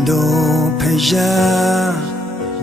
ဝိညာဉ်တော်ဖယား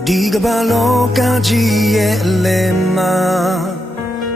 ဒီကမ္ဘာလောကကြီးရဲ့အလယ်မှာ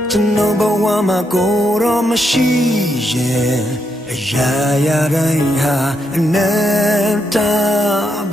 ကျွန်တော်ဘဝမှာကိုယ်တော်မရှိရဲ့အရာရာတိုင်းဟာအနတ္တ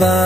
ပါ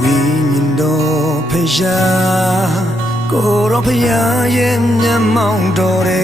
ဝိညာဉ်တော်ဖယားကိုယ်တော်ဖယားရဲ့မျက်မှောင်တော်ထဲ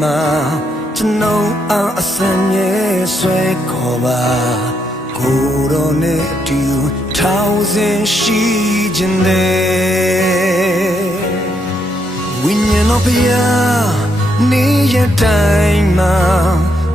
မှာ ကျွန်တော်အားအစံရဲ့ဆွဲခေါ်ပါကိုယ်တော်နဲ့အတူထောင်စဉ်ရှိခြင်းတဲ့ဝိညာဉ်တော်ဖယားနေရတိုင်းမှာ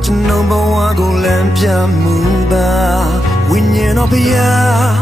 ကျွန်တော်ဘဝကိုလမ်းပြမှုပါဝိညာဉ်တော်ဖယား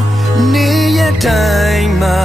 နေရတိုင်းမှာ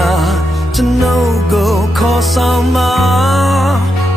ကျွန်တော်ကိုခေါ်ဆောင်မှာ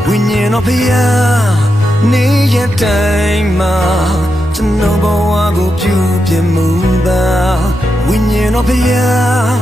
ဝိညာဉ်တော်ဖျား နေရတိုင်းမှာကျွန်တော်ဘဝကိုပြုပြင်မှုပါဝိညာဉ်တော်ဖျား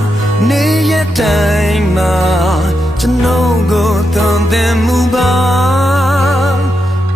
နေရတိုင်းမှာကျွန်တော်ကိုသွန်သင်မှုပါ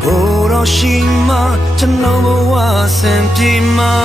ဘိုးတော်ရှိမှကျွန်တော်ဘဝဆင်ပြေမှာ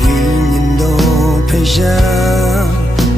ဝိညာဉ်တော်ဖယား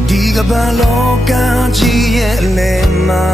ဒီကမ္ဘာလောကကြီး ရဲ့အလယ်မှာ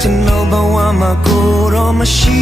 ကျွန်တော်ဘဝမှာကိုယ်တော်မရှိ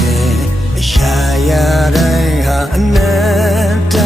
ရဲ့အရာရာတိုင်းဟာအနတ္တ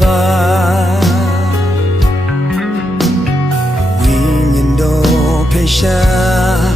ပါဝိညာဉ်တော်ဖယား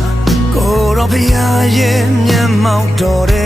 ကိုယ်တော်ဖယားရဲ့မျက်မှောက်တော်ထဲ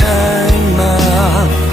တိုင်းမှာ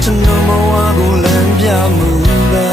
ကျွန်တော်မဝကိုလမ်းပြမှုပါ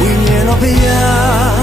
ဝိညာဉ်တော်ဖျား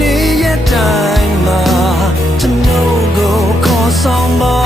နေရတိုင်းမှာကျွန်တော်ကိုခေါ်ဆောင်ပါ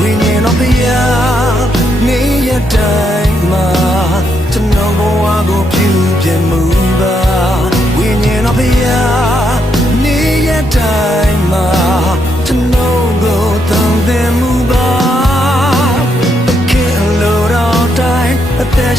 ဝိညာဉ်တော်ဖျားနေရတိုင်းမှာကျွန်တော်ဘဝကိုပြုပြင်မှု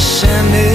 အသ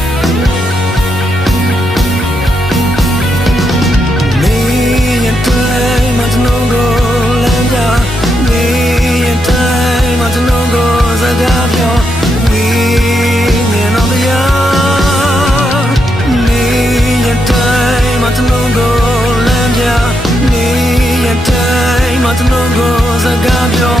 တိုင်းမှာကျွန်တော်ကိုစကားပြော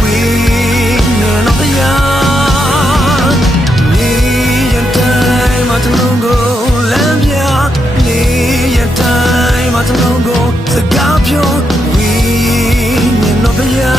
ဝိညာဉ်တော်ဗျာနေရတိုင်းမှာကျွန်တော်ကိုလမ်းပြနေရတိုင်းမှာကျွန်တော်ကိုစကားပြောဝိညာဉ်တော်ဗျာ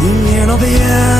ဝိညာဉ်တော်ဗျာ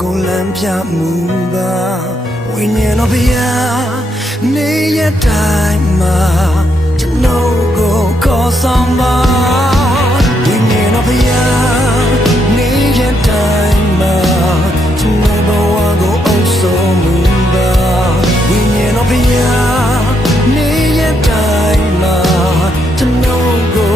ကိုလမ်းပြမှုပါဝိညာဉ်တော်ဗျာနေရတိုင်းမှာ